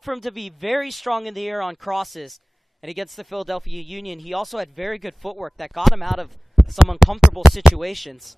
For him to be very strong in the air on crosses. And against the Philadelphia Union, he also had very good footwork that got him out of some uncomfortable situations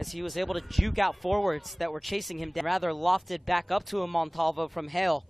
as he was able to juke out forwards that were chasing him down. Rather lofted back up to a Montalvo from Hale,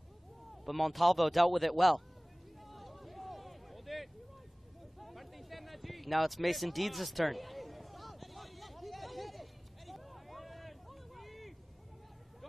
but Montalvo dealt with it well. Now it's Mason Deeds' turn.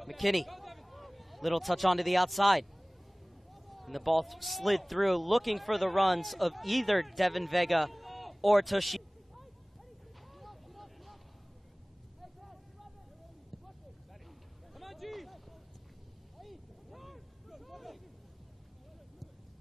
McKennie, little touch onto the outside. And the ball slid through, looking for the runs of either Devin Vega or Toshi.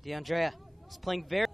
DeAndrea is playing very.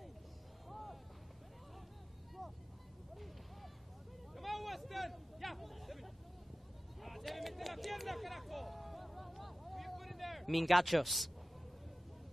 Mingachos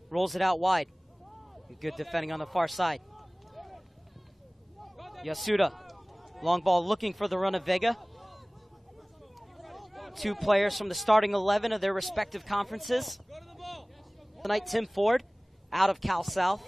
rolls it out wide. Good defending on the far side. Yasuda, long ball looking for the run of Vega. Two players from the starting 11 of their respective conferences. Tonight, Tim Ford out of Cal South.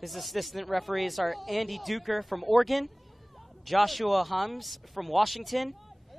His assistant referees are Andy Duker from Oregon, Joshua Hums from Washington,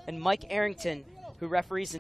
and Mike Arrington, who referees.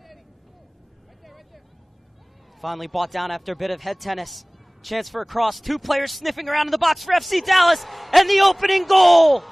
Finally bought down after a bit of head tennis. Chance for a cross. Two players sniffing around in the box for FC Dallas, and the opening goal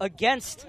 against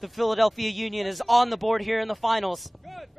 the Philadelphia Union is on the board here in the finals.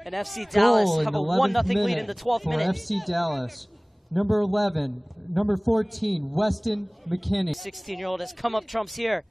And FC Dallas have a 1 0 lead in the 12th minute. FC Dallas. Number 11, number 14, Weston McKennie. 16 year old has come up trumps here.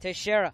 Teixeira.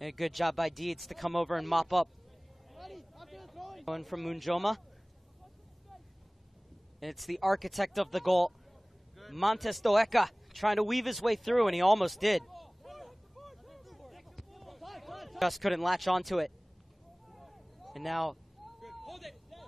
And a good job by Deeds to come over and mop up. Going from Munjoma. It's the architect of the goal, Montes de Oca, trying to weave his way through, and he almost did. Just couldn't latch onto it. And now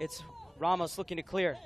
it's Ramos looking to clear.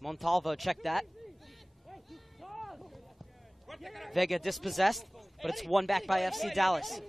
Montalvo, check that. Vega dispossessed, but it's won back by FC Dallas.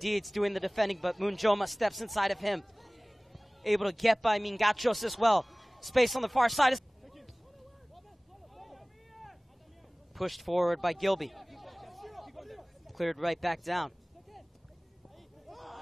Deeds doing the defending, but Munjoma steps inside of him. Able to get by Mingachos as well. Space on the far side. Is Pushed forward by Gilby. Cleared right back down.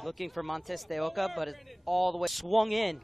Looking for Montes de Oca, but it's all the way swung in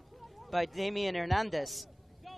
by Damian Hernandez.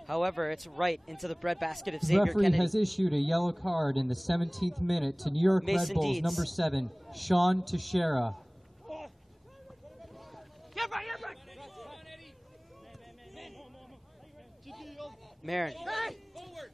However, it's right into the breadbasket of Xavier Referee Kennedy. has issued a yellow card in the 17th minute to New York Mason Red Bulls Deeds. number 7, Sean Teixeira. Marin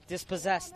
dispossessed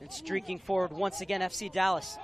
and streaking forward once again. FC Dallas.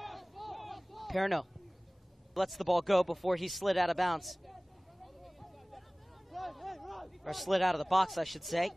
Perno lets the ball go before he slid out of bounds, or slid out of the box, I should say.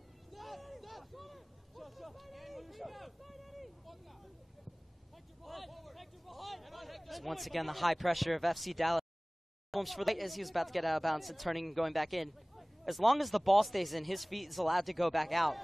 Once again, the high pressure of FC Dallas. Problems for the as he was about to get out of bounds and turning and going back in. As long as the ball stays in, his feet is allowed to go back out.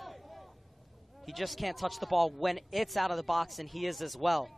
He just can't touch the ball when it's out of the box, and he is as well.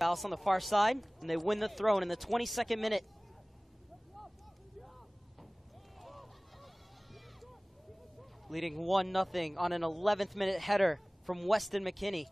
Dallas on the far side, and they win the throw in the 22nd minute. Leading 1 0 on an 11th minute header from Weston McKennie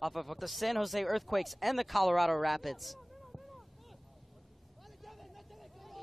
off of the San Jose Earthquakes and the Colorado Rapids.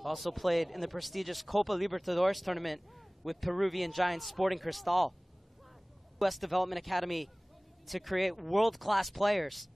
Also played in the prestigious Copa Libertadores tournament with Peruvian giant Sporting Cristal. West Development Academy to create world class players.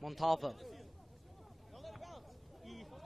Montalvo.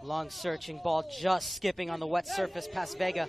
Long searching ball just skipping on the wet surface past Vega,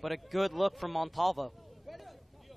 but a good look from Montalvo.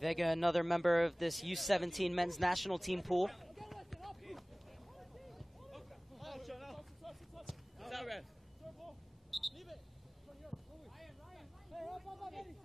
Vega, another member of this U17 men's national team pool.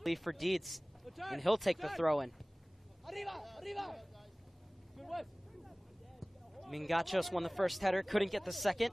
Leave for Deeds, and he'll take the throw in. Mingachos won the first header, couldn't get the second.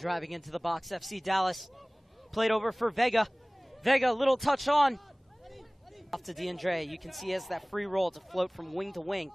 Driving into the box, FC Dallas. Played over for Vega. Vega, little touch on. Off to DeAndre. You can see he has that free roll to float from wing to wing.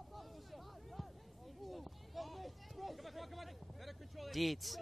Deeds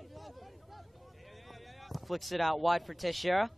flicks it out wide for Teixeira.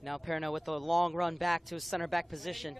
Now Perno with the long run back to his center back position.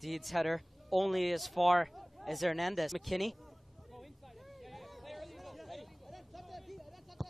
Deeds header only as far as Hernandez. McKennie.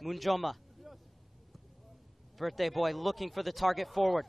Munjoma. Birthday boy looking for the target forward.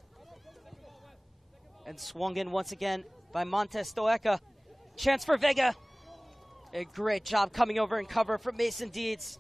And swung in once again by Montes de Oca. Chance for Vega. A great job coming over and cover from Mason Deeds.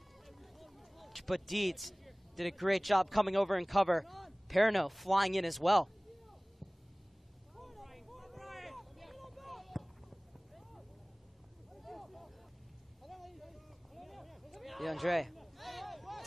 But Deeds did a great job coming over and cover. Perno flying in as well. DeAndre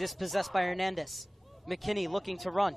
dispossessed by Hernandez. McKennie looking to run.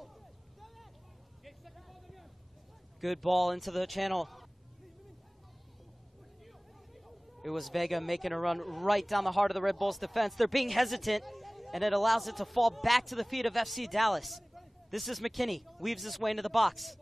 Good ball into the channel. It was Vega making a run right down the heart of the Red Bulls defense. They're being hesitant, and it allows it to fall back to the feet of FC Dallas. This is McKennie. Weaves his way into the box.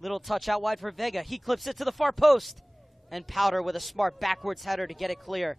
Little touch out wide for Vega. He clips it to the far post. And Powder with a smart backwards header to get it clear.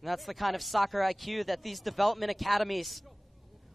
And that's the kind of soccer IQ that these development academies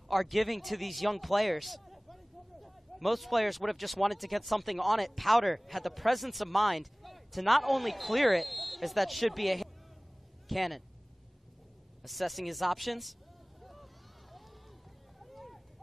are giving to these young players. Most players would have just wanted to get something on it. Powder had the presence of mind to not only clear it, as that should be a hit. Cannon assessing his options.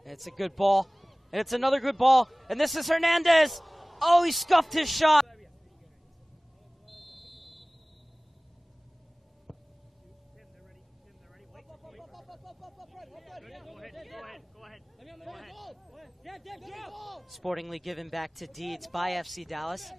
It's a good ball. And it's another good ball. And this is Hernandez. Oh, he scuffed his shot. Sportingly given back to Deeds by FC Dallas.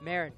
Marin.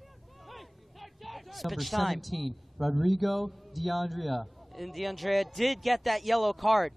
Number Pitch time. 17, Rodrigo DeAndrea. And DeAndrea did get that yellow card.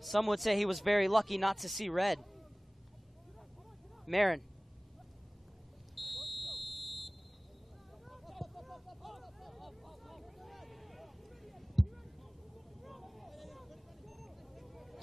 Some would say he was very lucky not to see red. Marin.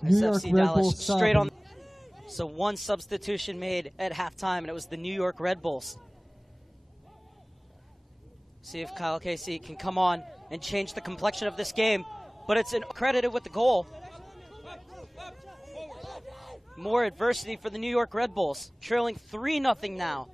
New York SFC Red Dallas Bulls straight on. So one substitution made at halftime, and it was the New York Red Bulls. See if Kyle Casey can come on and change the complexion of this game. But it's credited with the goal. More adversity for the New York Red Bulls, trailing 3 0 now.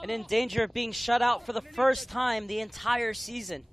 And in danger of being shut out for the first time the entire season.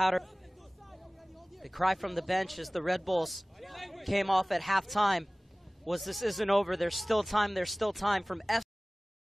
Powder. The cry from the bench as the Red Bulls came off at halftime was this isn't over. There's still time. There's still time from F.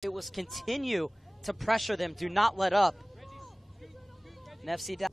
It was continue to pressure them. Do not let up. And FC Dallas.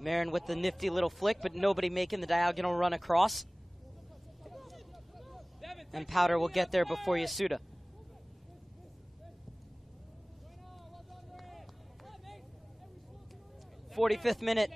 Marin with the nifty little flick, but nobody making the diagonal run across. And Powder will get there before Yasuda. Forty-fifth minute,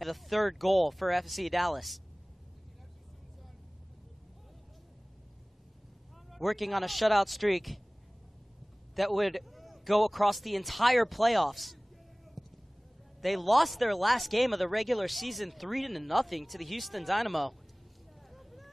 and the third goal for FC Dallas. Working on a shutout streak that would go across the entire playoffs. They lost their last game of the regular season 3 to nothing to the Houston Dynamo,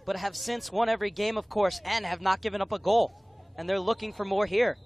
but have since won every game, of course, and have not given up a goal. And they're looking for more here.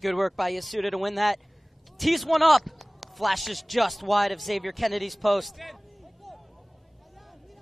Good work by Yasuda to win that. Tees one up. Flashes just wide of Xavier Kennedy's post.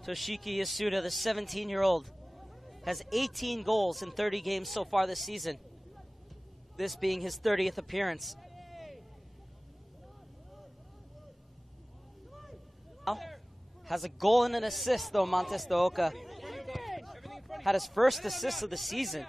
Toshiki Yasuda, the 17 year old, has 18 goals in 30 games so far this season. This being his 30th appearance. Has a goal and an assist, though, Montes de Oca. Had his first assist of the season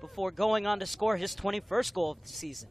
before going on to score his 21st goal of the season.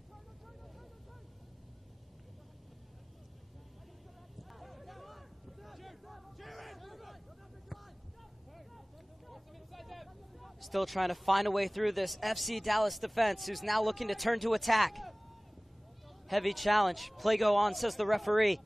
Still trying to find a way through this FC Dallas defense, who's now looking to turn to attack. Heavy challenge. Play go on, says the referee.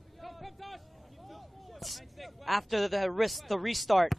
After the the restart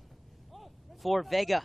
for Vega.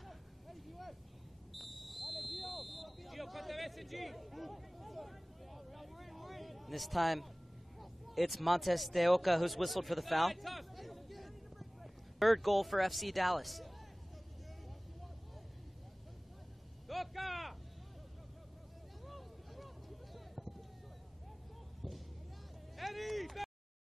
This time, it's Montes de Oca who's whistled for the foul. Third goal for FC Dallas.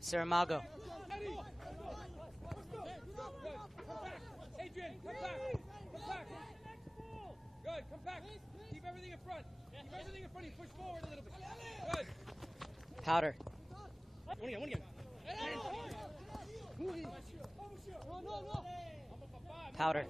Saramago. Adrian, come back. Come back. Good, come back. Keep everything in front. Keep everything in front. You push forward a little bit. Good. Powder. One again, one again. Powder.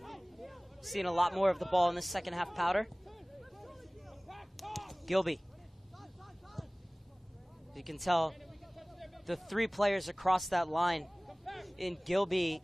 Seeing a lot more of the ball in the second half, Powder. Gilby. You can tell the three players across that line in Gilby,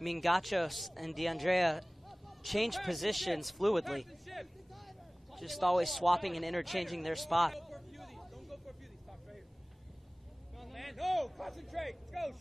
Mingachos, and DeAndrea change positions fluidly. Just always swapping and interchanging their spot.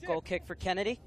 Goal kick for Kennedy.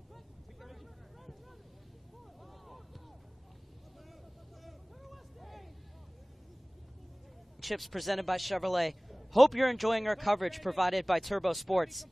Chips presented by Chevrolet. Hope you're enjoying our coverage provided by Turbo Sports.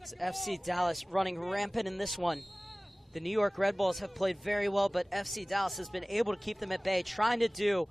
It's FC. Dallas running rampant in this one. The New York Red Bulls have played very well, but FC Dallas has been able to keep them at bay, trying to do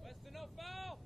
flicked no foul.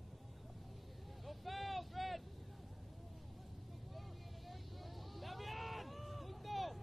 No fouls, Red. Damian. Punto.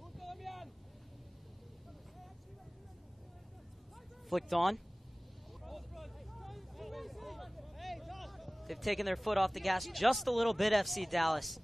Punto, Damian. flicked on. They've taken their foot off the gas just a little bit, FC Dallas.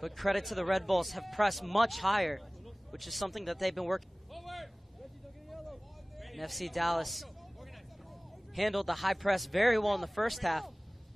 But credit to the Red Bulls have pressed much higher, which is something that they've been working. And FC Dallas handled the high press very well in the first half.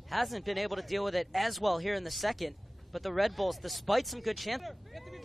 Hasn't been able to deal with it as well here in the second. But the Red Bulls, despite some good chance,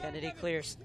Kennedy clears.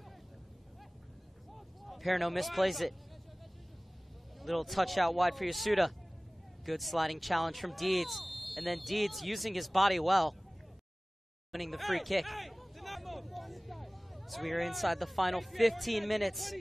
Perno misplays it. Little touch out wide for Yasuda. Good sliding challenge from Deeds. And then Deeds using his body well, winning the free kick. So we are inside the final 15 minutes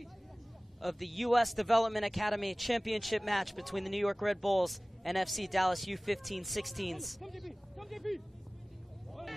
of the U.S. Development Academy Championship match between the New York Red Bulls and FC Dallas U15 16s. Come, JP. Come, JP.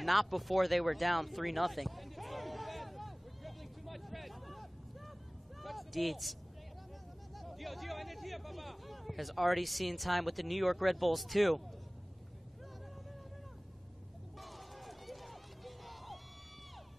Not before they were down 3 0. We're dribbling too much, Red. Deeds has already seen time with the New York Red Bulls, too.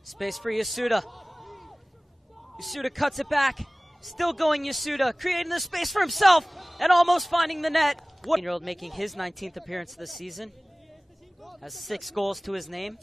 Space for Yasuda. Yasuda cuts it back. Still going Yasuda, creating the space for himself and almost finding the net. One year old making his 19th appearance this season. Has six goals to his name.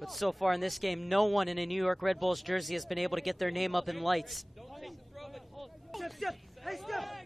But so far in this game, no one in a New York Red Bulls jersey has been able to get their name up in lights.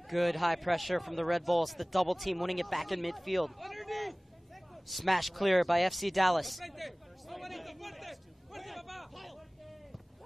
Good high pressure from the Red Bulls. The double team winning it back in midfield. Smash clear by FC Dallas.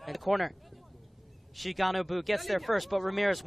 In the corner. Shiganobu gets there first, but Ramirez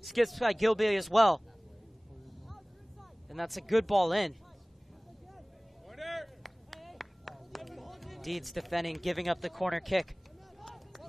skips by Gilby as well. And that's a good ball in. Deeds defending, giving up the corner kick.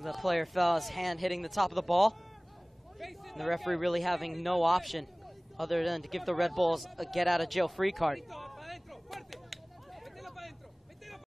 The player fell, his hand hitting the top of the ball. And the referee really having no option other than to give the Red Bulls a get out of jail free card.